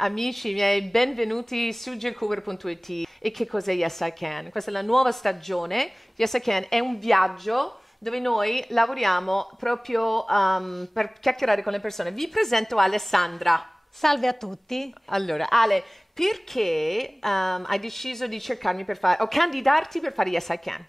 Amici miei, benvenuti su jillcougar.it e che cos'è Yes I Can? Questa è la nuova stagione. Yes I Can è un viaggio dove noi lavoriamo proprio um, per chiacchierare con le persone. Vi presento Alessandra. Salve a tutti. Allora, Ale, perché um, hai deciso di cercarmi per fare, o candidarti per fare Yes I Can?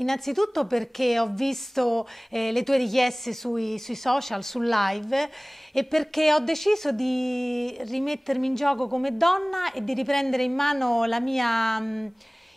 Innanzitutto perché ho visto eh, le tue richieste sui, sui, social, sul live e perché ho deciso di rimettermi in gioco come donna e di riprendere in mano mia, mm,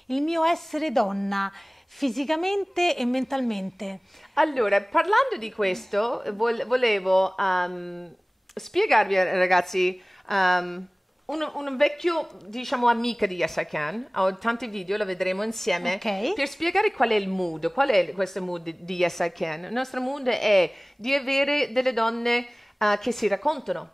il mio essere donna fisicamente e mentalmente. Allora, parlando di questo, volevo um, spiegarvi ragazzi um, un, un, vecchio, diciamo, amica di Yes I Can, ho tanti video, lo vedremo insieme, okay. per spiegare qual è il mood, qual è questo mood di Yes I Can. Il nostro mood è di avere delle donne uh, che si raccontano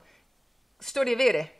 storie vere,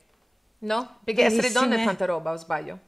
no? Perché Verissime. essere donna è tanta roba, o sbaglio?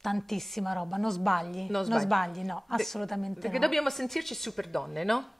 Tantissima roba, non sbagli, non sbagli, non sbagli no, assolutamente Perché no. dobbiamo sentirci super donne, no?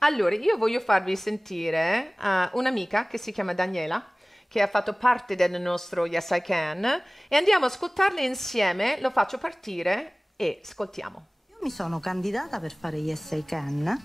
Allora, io voglio farvi sentire uh, un'amica che si chiama Daniela, che ha fatto parte del nostro Yes I Can e andiamo ad ascoltarle insieme, lo faccio partire e ascoltiamo. Io mi sono candidata per fare Yes I Can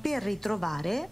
per ritrovare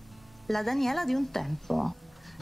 la Daniela di un tempo,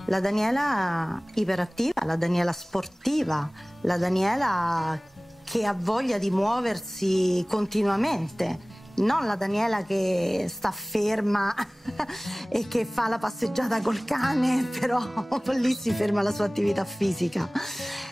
la Daniela iperattiva, la Daniela sportiva, la Daniela che ha voglia di muoversi continuamente non la Daniela che sta ferma e che fa la passeggiata col cane, però lì si ferma la sua attività fisica.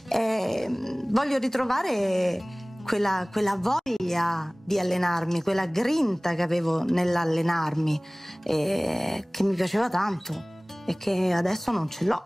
E voglio ritrovare quella, quella, voglia di allenarmi, quella grinta che avevo nell'allenarmi, che mi piaceva tanto e che adesso non ce l'ho.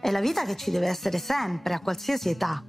È la vita che ci deve essere sempre, a qualsiasi età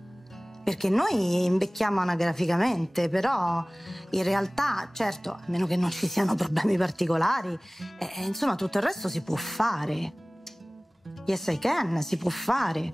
perché noi invecchiamo anagraficamente, però in realtà, certo, a meno che non ci siano problemi particolari, eh, insomma tutto il resto si può fare. Yes I can, si può fare,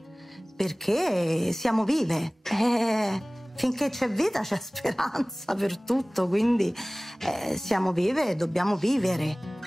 perché siamo vive. Eh, finché c'è vita c'è speranza per tutto, quindi eh, siamo vive e dobbiamo vivere.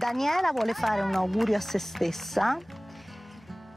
Daniela vuole fare un augurio a se stessa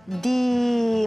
di,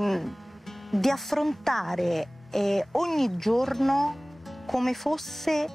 di affrontare eh, ogni giorno come fosse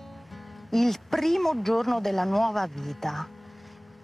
il primo giorno della nuova vita,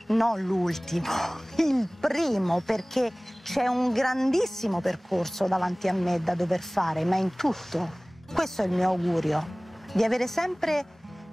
non l'ultimo, il primo perché c'è un grandissimo percorso davanti a me da dover fare, ma in tutto. Questo è il mio augurio, di avere sempre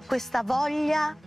questa voglia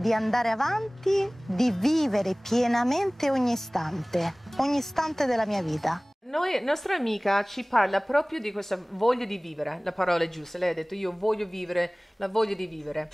di andare avanti, di vivere pienamente ogni istante, ogni istante della mia vita. Noi, nostra amica ci parla proprio di questa voglia di vivere, la parola è giusta, lei ha detto io voglio vivere, la voglia di vivere.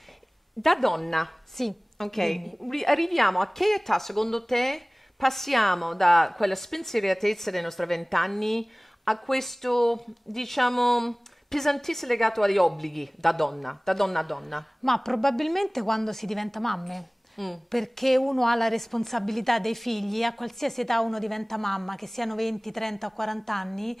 Da donna, sì, ok, dimmi. arriviamo a che età secondo te passiamo da quella spensieratezza dei nostri vent'anni a questo, diciamo, pesantissimo legato agli obblighi da donna, da donna a donna? Ma probabilmente quando si diventa mamme. Mm. Perché uno ha la responsabilità dei figli, a qualsiasi età uno diventa mamma, che siano 20, 30 o 40 anni,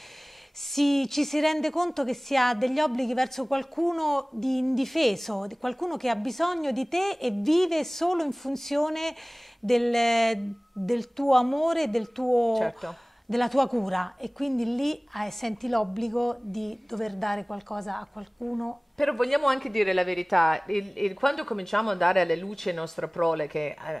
si, ci si rende conto che si ha degli obblighi verso qualcuno di indifeso, qualcuno che ha bisogno di te e vive solo in funzione del, del tuo amore, del tuo... Certo della tua cura e quindi lì eh, senti l'obbligo di dover dare qualcosa a qualcuno. Però vogliamo anche dire la verità, il, il, quando cominciamo a dare alle luci il nostro prole che eh,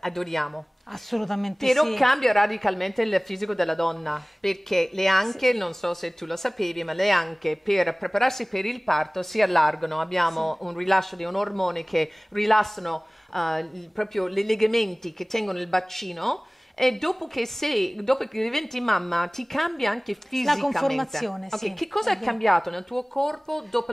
adoriamo, Assolutamente Però sì. cambia radicalmente il fisico della donna, perché le anche, sì. non so se tu lo sapevi, ma le anche per prepararsi per il parto si allargano. Abbiamo sì. un rilascio di un ormone che rilassano uh, proprio i legamenti che tengono il bacino e dopo che sei, dopo che diventi mamma, ti cambia anche fisicamente. La conformazione, okay. sì. Che cosa è, cambiato nel tuo corpo dopo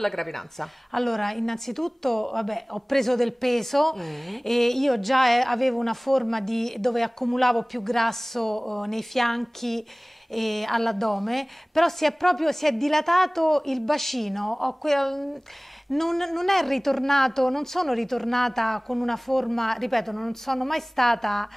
la gravidanza? Allora, innanzitutto, vabbè, ho preso del peso mm. e io già eh, avevo una forma di, dove accumulavo più grasso oh, nei fianchi e all'addome, però si è proprio, si è dilatato il bacino, quel, non, non, è ritornato, non sono ritornata con una forma, ripeto, non sono mai stata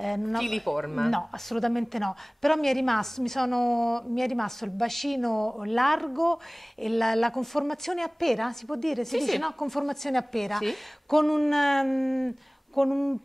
eh, Filiforma? No, assolutamente no. Però mi è rimasto, mi sono, mi è rimasto il bacino largo e la, la, conformazione a pera, si può dire? Si sì, dice sì. no? Conformazione a pera. Sì. Con un... Um, con un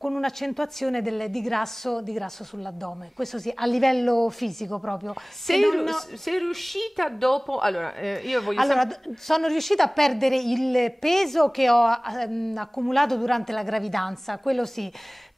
con un'accentuazione di, grasso, di, grasso, sull'addome, questo sì, a livello fisico proprio. Sei, non... sei riuscita dopo, allora eh, io voglio Allora, sam- sono riuscita a perdere il peso che ho um, accumulato durante la gravidanza, quello sì,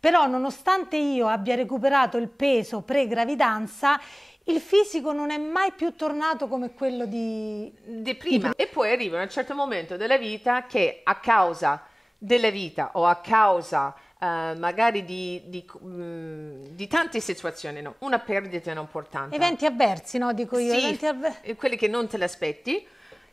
però nonostante io abbia recuperato il peso pre-gravidanza, il fisico non è mai più tornato come quello di, di prima. Di... E poi arriva un certo momento della vita che a causa della vita o a causa uh, magari di, di, um, di, tante situazioni, no? una perdita non importante. Eventi avversi, no? Dico io. Sì, avver- quelli che non te l'aspetti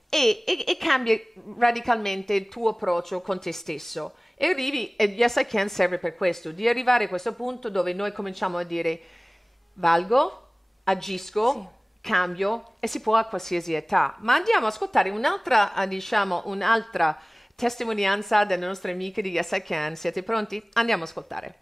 e, e, e cambia radicalmente il tuo approccio con te stesso. E arrivi, e Yes I Can serve per questo, di arrivare a questo punto dove noi cominciamo a dire valgo, agisco, sì. cambio e si può a qualsiasi età. Ma andiamo a ascoltare un'altra, diciamo, un'altra testimonianza delle nostre amiche di Yes I Can. Siete pronti? Andiamo ad ascoltare.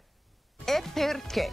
E perché?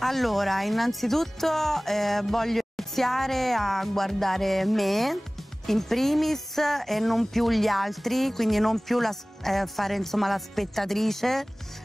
Allora, innanzitutto eh, voglio iniziare a guardare me in primis e non più gli altri, quindi non più la, eh, fare insomma, la spettatrice,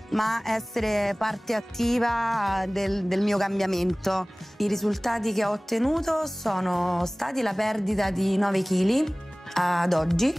ma essere parte attiva del, del mio cambiamento. I risultati che ho ottenuto sono stati la perdita di 9 kg ad oggi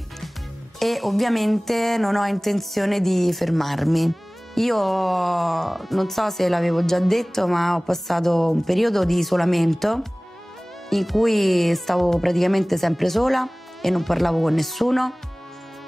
e ovviamente non ho intenzione di fermarmi. Io non so se l'avevo già detto, ma ho passato un periodo di isolamento in cui stavo praticamente sempre sola e non parlavo con nessuno.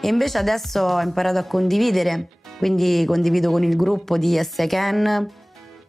E invece adesso ho imparato a condividere, quindi condivido con il gruppo di SCAN,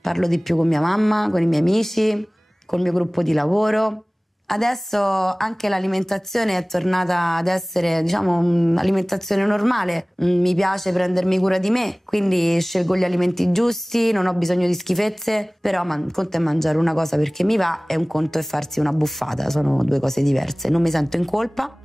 parlo di più con mia mamma, con i miei amici, col mio gruppo di lavoro Adesso anche l'alimentazione è tornata ad essere, diciamo, un'alimentazione normale. Mm, mi piace prendermi cura di me, quindi scelgo gli alimenti giusti, non ho bisogno di schifezze, però un conto è mangiare una cosa perché mi va e un conto è farsi una buffata, sono due cose diverse. Non mi sento in colpa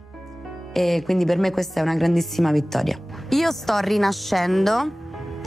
e quindi per me questa è una grandissima vittoria. Io sto rinascendo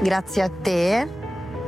grazie a te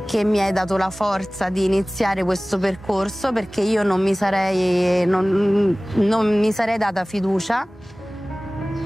che mi hai dato la forza di iniziare questo percorso perché io non mi sarei, non, non mi sarei data fiducia,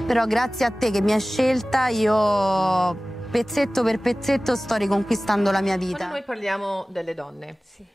però grazie a te che mi hai scelta io pezzetto per pezzetto sto riconquistando la mia vita. Quando noi parliamo delle donne, sì.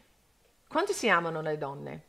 quanto si amano le donne?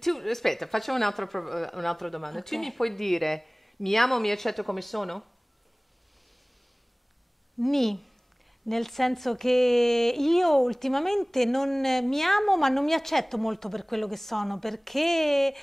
Tu, aspetta, facciamo un'altra, un'altra domanda. Okay. Tu mi puoi dire mi amo, mi accetto come sono? Ni nel senso che io ultimamente non mi amo ma non mi accetto molto per quello che sono perché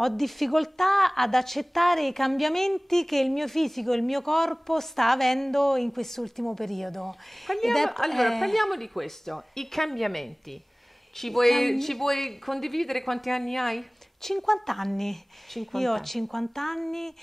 ho difficoltà ad accettare i cambiamenti che il mio fisico, il mio corpo sta avendo in quest'ultimo periodo. Parliamo, è, allora, eh, parliamo di questo, i cambiamenti. Ci vuoi, cambi... ci vuoi, condividere quanti anni hai? 50 anni. 50 Io ho 50 anni.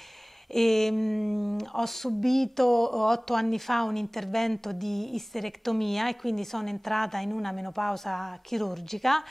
E, mh, ho subito otto anni fa un intervento di isterectomia e quindi sono entrata in una menopausa chirurgica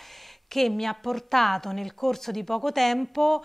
che mi ha portato nel corso di poco tempo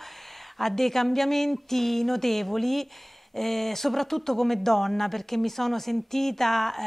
a dei cambiamenti notevoli, eh, soprattutto come donna, perché mi sono sentita eh,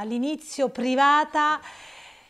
all'inizio privata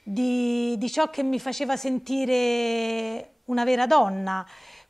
di, di ciò che mi faceva sentire una vera donna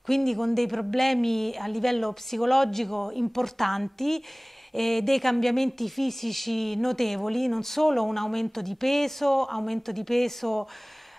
quindi con dei problemi a livello psicologico importanti, eh, dei cambiamenti fisici notevoli, non solo un aumento di peso, aumento di peso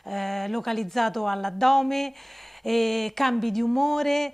eh, localizzato all'addome, eh, cambi di umore,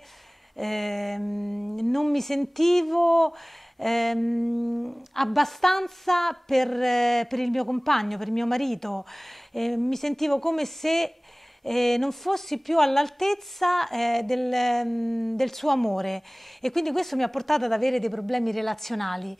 ehm, non mi sentivo ehm, abbastanza per, per, il mio compagno, per mio marito, eh, mi sentivo come se eh, non fossi più all'altezza eh, del, um, del, suo amore e quindi questo mi ha portato ad avere dei problemi relazionali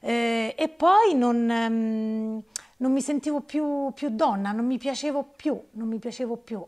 eh, e poi non, um, non, mi sentivo più, più, donna, non mi piacevo più, non mi piacevo più.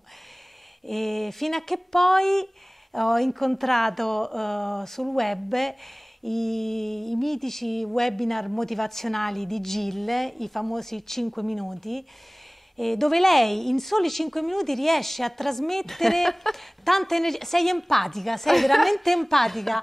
E fino a che poi ho incontrato uh, sul web i, i, mitici webinar motivazionali di Jill, i famosi 5 minuti, eh, dove lei in soli 5 minuti riesce a trasmettere tanta energia. Sei empatica, sei veramente empatica.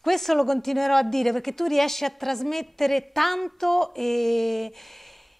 Questo lo continuerò a dire perché tu riesci a trasmettere tanto e,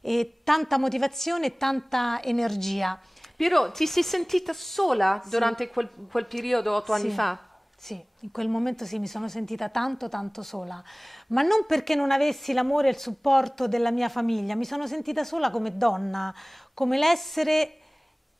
e tanta motivazione e tanta energia. Piero, ti sei sentita sola sì. durante quel, quel, periodo otto sì. anni fa? Sì, in quel momento sì, mi sono sentita tanto tanto sola, ma non perché non avessi l'amore e il supporto della mia famiglia, mi sono sentita sola come donna, come l'essere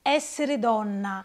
essere donna.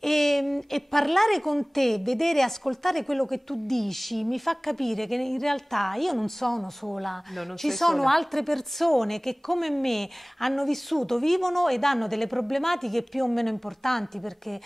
E, e, parlare con te, vedere e ascoltare quello che tu dici mi fa capire che in realtà io non sono sola, no, non ci sono sola. altre persone che come me hanno vissuto, vivono ed hanno delle problematiche più o meno importanti perché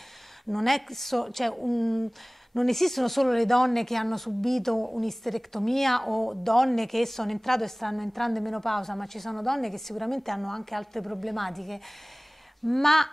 non è so, cioè un, non esistono solo le donne che hanno subito un'isterectomia o donne che sono entrate e stanno entrando in menopausa, ma ci sono donne che sicuramente hanno anche altre problematiche. Ma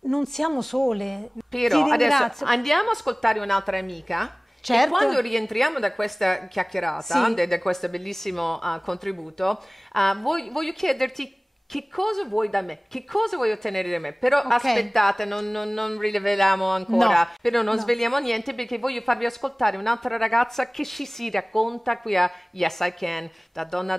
non siamo sole. Piero, adesso andiamo a ascoltare un'altra amica. Certo. E quando rientriamo da questa chiacchierata, sì. da, questo bellissimo uh, contributo, uh, voglio, voglio chiederti che cosa vuoi da me? Che cosa vuoi ottenere da me? Però okay. aspettate, non, non, non, riveliamo ancora, no, però non no. sveliamo niente perché voglio farvi ascoltare un'altra ragazza che ci si racconta qui a Yes I Can, da donna a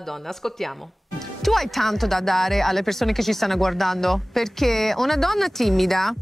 donna. Ascoltiamo. Tu hai tanto da dare alle persone che ci stanno guardando, perché una donna timida,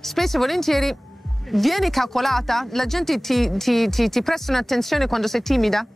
spesso e volentieri, viene calcolata, la gente ti, ti, ti, ti presta un'attenzione quando sei timida?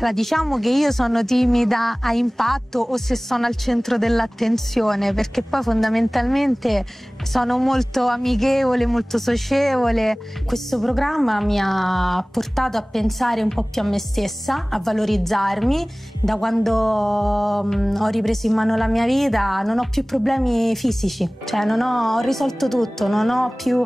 Allora, diciamo che io sono timida a impatto o se sono al centro dell'attenzione, perché poi fondamentalmente sono molto amichevole, molto socievole. Questo programma mi ha portato a pensare un po' più a me stessa, a valorizzarmi. Da quando mm, ho ripreso in mano la mia vita non ho più problemi fisici, cioè non ho, ho risolto tutto, non ho più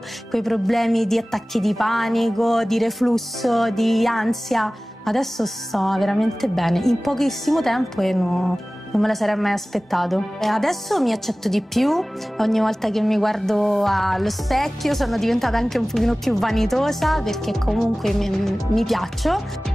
quei problemi di attacchi di panico, di reflusso, di ansia Adesso sto veramente bene, in pochissimo tempo e no, non me la sarei mai aspettato. E adesso mi accetto di più, ogni volta che mi guardo allo specchio sono diventata anche un pochino più vanitosa perché comunque mi, mi piaccio.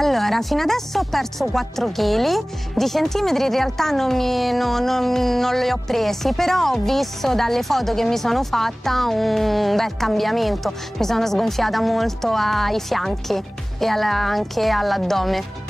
Allora, fino adesso ho perso 4 kg, di centimetri in realtà non, mi, no, non, non, li ho presi, però ho visto dalle foto che mi sono fatta un bel cambiamento. Mi sono sgonfiata molto ai fianchi e alla, anche all'addome.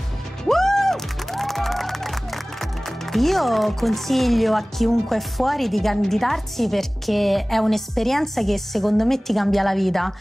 Io consiglio a chiunque è fuori di candidarsi perché è un'esperienza che secondo me ti cambia la vita.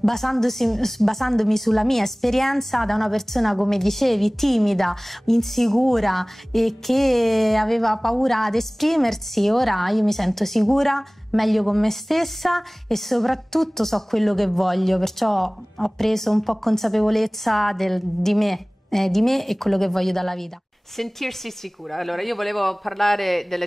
Basandomi sulla mia esperienza da una persona, come dicevi, timida, insicura e che aveva paura ad esprimersi, ora io mi sento sicura, meglio con me stessa e soprattutto so quello che voglio, perciò ho preso un po' consapevolezza del, di me, eh, di me e quello che voglio dalla vita. Sentirsi sicura. Allora, io volevo parlare della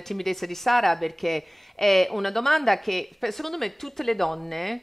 timidezza di Sara perché è una domanda che secondo me tutte le donne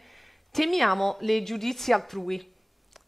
temiamo le giudizi altrui.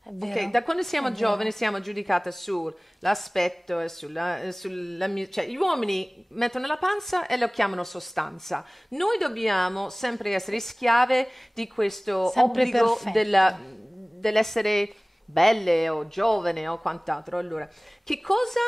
Okay? Da quando siamo giovani siamo giudicate sull'aspetto e sulla, sulla, cioè gli uomini mettono la panza e lo chiamano sostanza. Noi dobbiamo sempre essere schiave di questo sempre obbligo della, dell'essere belle o giovane o quant'altro. Allora, che cosa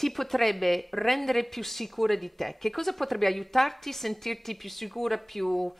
ti potrebbe rendere più sicura di te? Che cosa potrebbe aiutarti a sentirti più sicura, più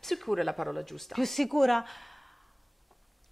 sicura è la parola giusta? Più sicura?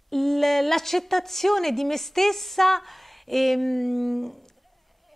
L'accettazione di me stessa ehm,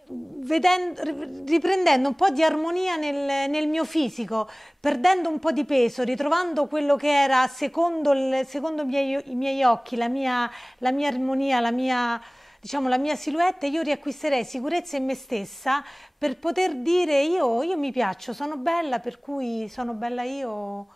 vedendo, riprendendo un po' di armonia nel, nel, mio fisico, perdendo un po' di peso, ritrovando quello che era secondo, il, secondo i, miei, i, miei, occhi, la mia, la mia armonia, la mia diciamo, la mia silhouette, io riacquisterei sicurezza in me stessa per poter dire io, io mi piaccio, sono bella, per cui sono bella io,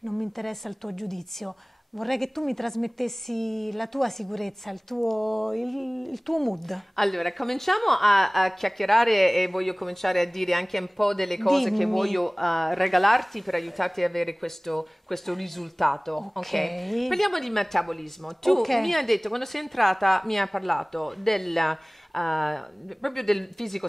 non mi interessa il tuo giudizio. Vorrei che tu mi trasmettessi la tua sicurezza, il tuo, il, il tuo mood. Allora, cominciamo a, a, chiacchierare e voglio cominciare a dire anche un po' delle cose Dimmi. che voglio uh, regalarti per aiutarti ad avere questo, questo risultato. Okay. ok? Parliamo di metabolismo. Tu okay. mi hai detto, quando sei entrata, mi hai parlato del... Uh, proprio del fisico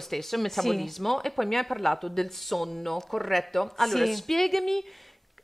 stesso, il metabolismo, sì. e poi mi hai parlato del sonno, corretto? Allora, sì. spiegami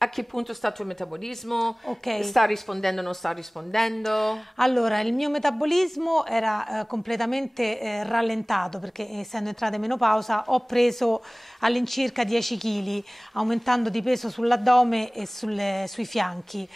a che punto sta il tuo metabolismo? Okay. Sta rispondendo o non sta rispondendo? Allora, il mio metabolismo era eh, completamente eh, rallentato perché essendo entrata in menopausa ho preso all'incirca 10 kg, aumentando di peso sull'addome e sulle, sui fianchi.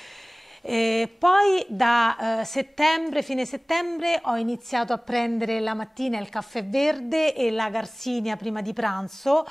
E poi da eh, settembre, fine settembre, ho iniziato a prendere la mattina il caffè verde e la garsinia prima di pranzo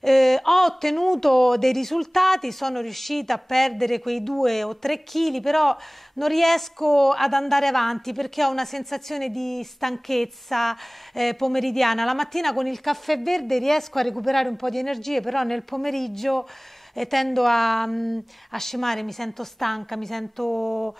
eh, ho ottenuto dei risultati, sono riuscita a perdere quei due o tre chili, però non riesco ad andare avanti perché ho una sensazione di stanchezza eh, pomeridiana. La mattina con il caffè verde riesco a recuperare un po' di energie, però nel pomeriggio eh, tendo a, mm, a scemare, mi sento stanca, mi sento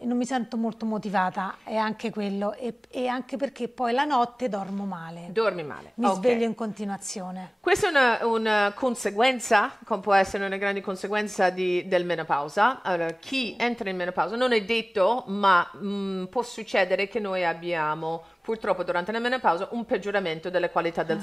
non mi sento molto motivata, è anche quello, e, e, anche perché poi la notte dormo male. Dormi male. Mi okay. sveglio in continuazione. Questa è una, una, conseguenza, come può essere una grande conseguenza di, del menopausa. Allora, chi entra in menopausa non è detto, ma mh, mm, può succedere che noi abbiamo purtroppo durante la menopausa un peggioramento della qualità del ah.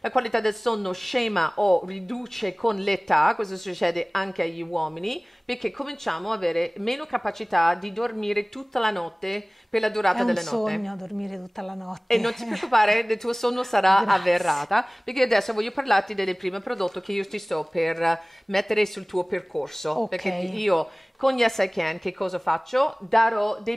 La qualità del sonno scema o riduce con l'età, questo succede anche agli uomini, perché cominciamo ad avere meno capacità di dormire tutta la notte per la durata delle notti. È un sogno dormire tutta la notte. E non ti preoccupare, il tuo sonno sarà avverrata, perché adesso voglio parlarti del primo prodotto che io ti sto per mettere sul tuo percorso, okay. perché io con Yes I Can che cosa faccio? Darò dei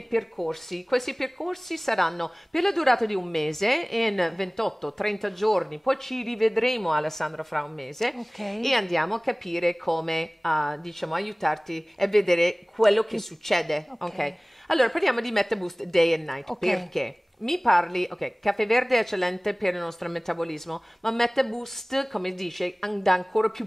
percorsi. Questi percorsi saranno per la durata di un mese, in 28-30 giorni, poi ci rivedremo Alessandra fra un mese okay. e andiamo a capire come uh, diciamo aiutarti a vedere quello che succede. Ok. okay. Allora parliamo di MetaBoost Day and Night. Perché? mi parli, ok, caffè verde è eccellente per il nostro metabolismo, ma MetaBoost, come dice, dà ancora più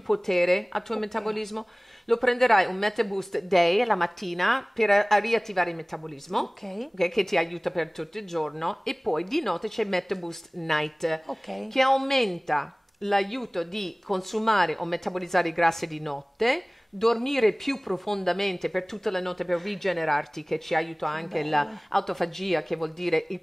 potere al tuo okay. metabolismo lo prenderai un MetaBoost Day la mattina per riattivare il metabolismo, okay. Okay, che ti aiuta per tutto il giorno, e poi di notte c'è MetaBoost Night, okay. che aumenta l'aiuto di consumare o metabolizzare i grassi di notte, dormire più profondamente per tutta la notte per rigenerarti, che ci aiuta anche l'autofagia, che vuol dire il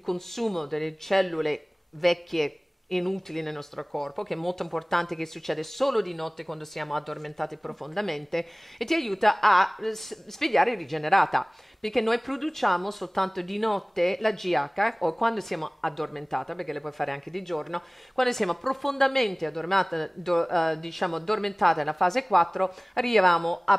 consumo delle cellule vecchie inutili nel nostro corpo, che è molto importante, che succede solo di notte quando siamo addormentati profondamente e ti aiuta a svegliare rigenerata, perché noi produciamo soltanto di notte la GH o quando siamo addormentata, perché le puoi fare anche di giorno, quando siamo profondamente addormentata, do, uh, diciamo addormentata nella fase 4, arriviamo a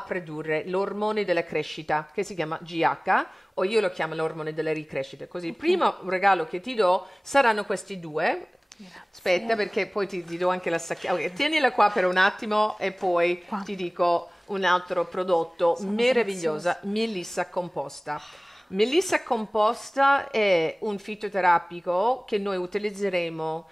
produrre l'ormone della crescita che si chiama GH o io lo chiamo l'ormone della ricrescita. Così il primo regalo che ti do saranno questi due, Grazie. Aspetta perché poi ti, ti, do anche la sacchetta. Okay, tienila qua per un attimo e poi qua. ti dico un altro prodotto Sono meravigliosa, preziosa. Melissa composta. Melissa composta è un fitoterapico che noi utilizzeremo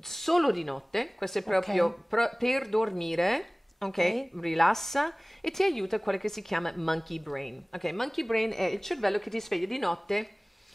solo di notte, questo è proprio okay. pro- per dormire, okay? ok? Rilassa e ti aiuta quello che si chiama monkey brain. Ok, monkey brain è il cervello che ti sveglia di notte,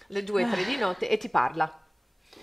le 2-3 di notte e ti parla.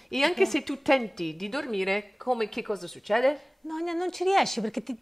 E anche se tu tenti di dormire, come, che cosa succede? No, non ci riesci perché ti,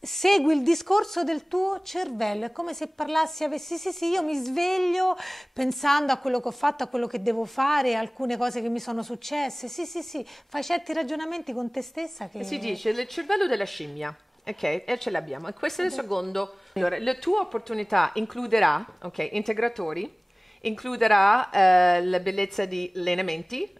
segui il discorso del tuo cervello, è come se parlassi, avessi, sì sì, io mi sveglio pensando a quello che ho fatto, a quello che devo fare, alcune cose che mi sono successe, sì sì sì, fai certi ragionamenti con te stessa che... Si dice il cervello della scimmia. Ok, e ce l'abbiamo. E questo è il secondo. Allora, la tua opportunità includerà, ok, integratori, includerà eh, la bellezza di allenamenti,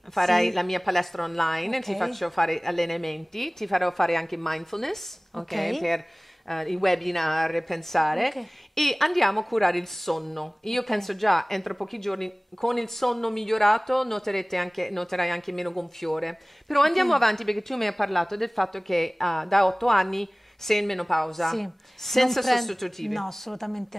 farai sì. la mia palestra online, okay. ti faccio fare allenamenti, ti farò fare anche mindfulness, ok, okay. per uh, i webinar, pensare okay. e andiamo a curare il sonno. Io penso già entro pochi giorni con il sonno migliorato noterete anche, noterai anche meno gonfiore. Però andiamo avanti perché tu mi hai parlato del fatto che uh, da otto anni sei in menopausa sì. senza prend- sostitutivi. No, assolutamente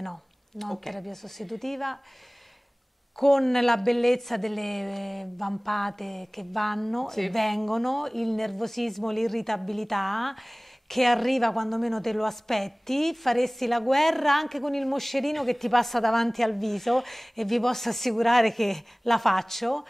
no, non terapia sostitutiva con la bellezza delle vampate che vanno sì. e vengono, il nervosismo, l'irritabilità che arriva quando meno te lo aspetti, faresti la guerra anche con il moscerino che ti passa davanti al viso e vi posso assicurare che la faccio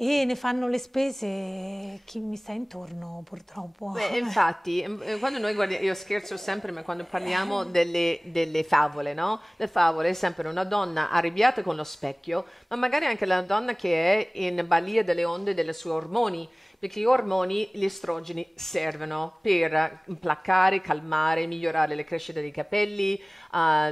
e ne fanno le spese chi mi sta intorno purtroppo. Beh, infatti, eh, quando noi guardiamo, io scherzo sempre, ma quando parliamo delle, delle, favole, no? Le favole è sempre una donna arrabbiata con lo specchio, ma magari anche la donna che è in balia delle onde dei suoi ormoni perché gli ormoni, gli estrogeni servono per placare, calmare, migliorare le crescite dei capelli, uh,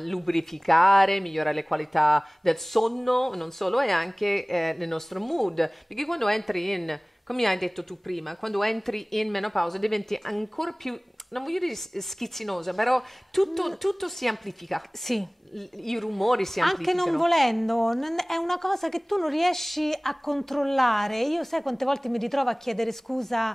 lubrificare, migliorare le qualità del sonno, non solo, e anche eh, nel nostro mood. Perché quando entri in, come hai detto tu prima, quando entri in menopausa diventi ancora più non voglio dire schizzinosa, però tutto, mm. tutto, si amplifica. Sì. I rumori si amplificano. Anche non volendo, è una cosa che tu non riesci a controllare. Io sai quante volte mi ritrovo a chiedere scusa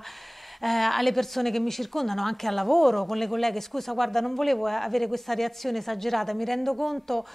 eh, alle persone che mi circondano, anche al lavoro, con le colleghe, scusa guarda non volevo eh, avere questa reazione esagerata, mi rendo conto...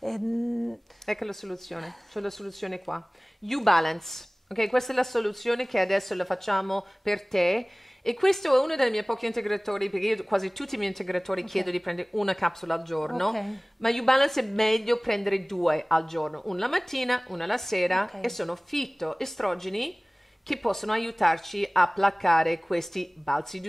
Ehm... Ecco la soluzione, c'è la soluzione qua. U-Balance, ok? Questa è la soluzione che adesso la facciamo per te e questo è uno dei miei pochi integratori, perché io quasi tutti i miei integratori okay. chiedo di prendere una capsula al giorno, okay. ma U-Balance è meglio prendere due al giorno, una la mattina, una la sera, okay. e sono fitoestrogeni che possono aiutarci a placare questi balzi di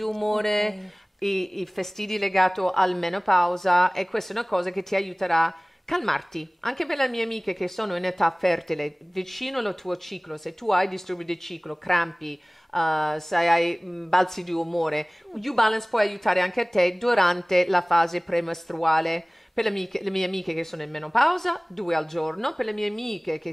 umore, i, i fastidi legati al menopausa, e questa è una cosa che ti aiuterà a calmarti, anche per le mie amiche che sono in età fertile, vicino al tuo ciclo, se tu hai disturbi di ciclo, crampi, uh, se hai um, balzi di umore, U-Balance può aiutare anche te durante la fase premestruale. Per le, amiche, le, mie amiche che sono in menopausa, due al giorno, per le mie amiche che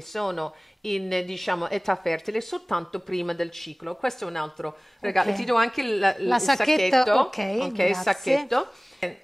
sono in diciamo, età fertile soltanto prima del ciclo. Questo è un altro regalo. Okay. Ti do anche il, la il sacchetto. sacchetto. Ok, okay sacchetto.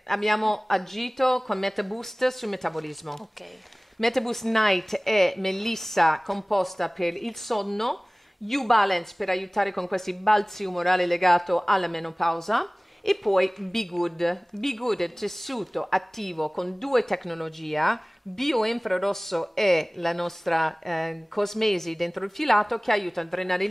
Abbiamo agito con MetaBoost sul metabolismo. Okay. MetaBoost Night è melissa composta per il sonno, U-Balance per aiutare con questi balzi umorali legati alla menopausa e poi Be Good. Be Good è tessuto attivo con due tecnologie, bioinfrarosso e la nostra eh, cosmesi dentro il filato che aiuta a drenare i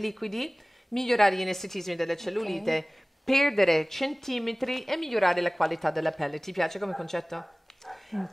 liquidi, migliorare gli anestetismi delle cellulite, okay. perdere centimetri e migliorare la qualità della pelle. Ti piace come concetto?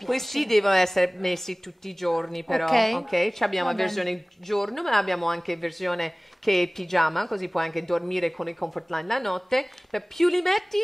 Questi devono essere messi tutti i giorni però, ok? okay? abbiamo la versione giorno ma abbiamo anche versione che è pigiama, così puoi anche dormire con il comfort line la notte. Per più li metti,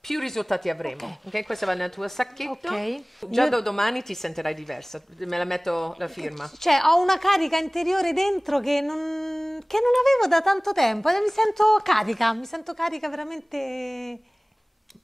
più risultati avremo. Ok, okay? Questo va nel tuo sacchetto. Okay. Già da domani ti sentirai diversa. Me la metto la firma. Cioè, ho una carica interiore dentro che non, che non avevo da tanto tempo. E mi sento carica, mi sento carica veramente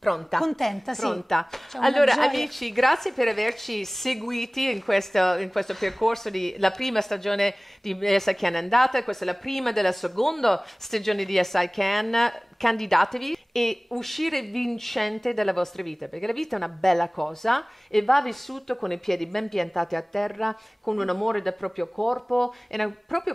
Pronta. Contenta, Pronta. sì. Allora, amici, grazie per averci seguiti in questo, in questo percorso di la prima stagione di SI Can è andata, questa è la prima della seconda stagione di SI Can. Candidatevi e uscire vincente dalla vostra vita, perché la vita è una bella cosa e va vissuto con i piedi ben piantati a terra, con un amore del proprio corpo e una propria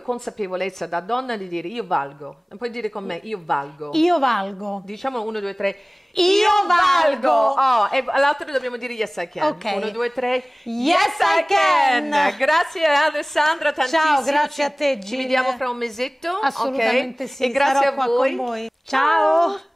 consapevolezza da donna di dire io valgo. Non puoi dire con me io valgo. Io valgo. Diciamo uno, due, tre. Io valgo! Oh, e all'altro dobbiamo dire yes I can. Ok. Uno, due, tre. Yes, I can! Grazie Alessandra, tantissimo. Ciao, grazie a te Gil. Ci vediamo fra un mesetto. Assolutamente okay? sì. E grazie a voi. Ciao. Ciao.